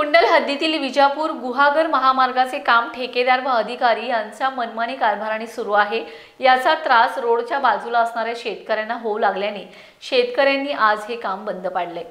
कुंडल हद्दीतील विजापूर गुहागर महामार्गाचे काम ठेकेदार व अधिकारी यांच्या मनमानी कारभाराने सुरू आहे. याचा त्रास रोडच्या बाजूला असणाऱ्या शेतकऱ्यांना होऊ लागल्याने शेतकऱ्यांनी आज हे काम बंद पाडले.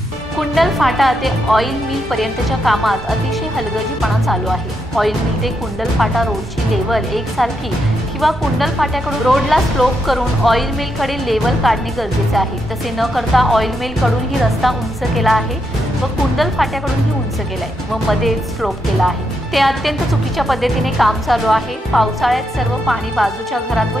कुंडल फाटा ते ऑइल मिल पर्यंतच्या कामात अतिशय हलगर्जीपणा चालू आहे. ऑइल मिल ते कुंडल फाटा रोडची लेवल एकसारखी किंवा कुंडल फाट्याकडून रोडला स्लोप करून ऑइल मिलकडे लेवल काढणे गरजेचे आहे. तसे न करता ऑइल मिलकडूनही रस्ता उंच केला आहे. व कुंडल फाट्याकडूनही उंच केलाय व मध्ये स्लोप केला आहे. ते अत्यंत चुकीच्या पद्धतीने काम चालू आहे. पावसाळ्यात सर्व पाणी बाजूच्या घरात व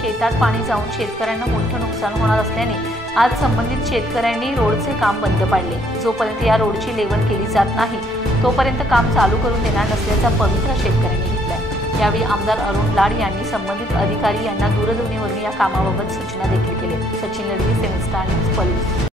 शेतात पाणी जाऊन शेतकऱ्यांना मोठं नुकसान होणार असल्याने आज संबंधित शेतकऱ्यांनी रोडचे काम बंद पाडले. जोपर्यंत या रोडची लेवल केली जात नाही तोपर्यंत काम चालू करून देणार नसल्याचा पवित्र शेतकऱ्यांनी घेतलाय. यावेळी आमदार अरुण लाड यांनी संबंधित अधिकारी यांना दूरध्वनीवरून या कामाबाबत सूचना देखील केल्या Sachin Ladhavi seven star news Palus.